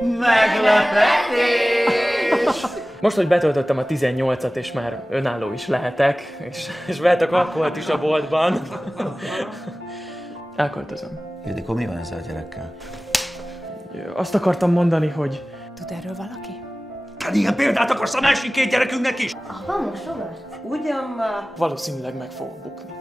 Meglepetés! Most, hogy betöltöttem a 18-at, és már önálló is lehetek, és, és vehetek alkoholt is a boltban, elköltözöm. Ildikó, mi van ezzel a gyerekkel? Azt akartam mondani, hogy Tud erről valaki? Hát ilyen példát akarsz a másik két gyerekünknek is? Apa, mosogatsz? Ugyan már. valószínűleg meg fogok bukni.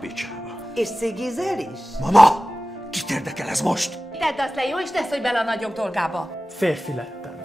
Picsába. És cigizel is? Mama! Kit érdekel ez most? Tedd azt le, jó is tesz, hogy bele a nagyok dolgába. Férfi lettem.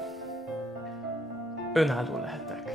Önálló lehetek.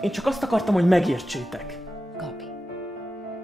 Én csak azt akartam, hogy megértsétek. Gabi,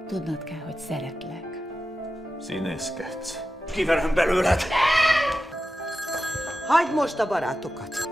tudnod kell, hogy szeretlek. Színészkedsz. Kiverem belőled! Hagyd most a barátokat.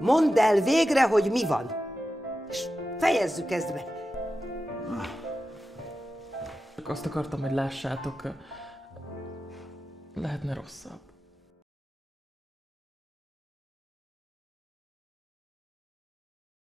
Mondd el végre, hogy mi van. És fejezzük ezt be. Csak azt akartam, hogy lássátok, lehetne rosszabb.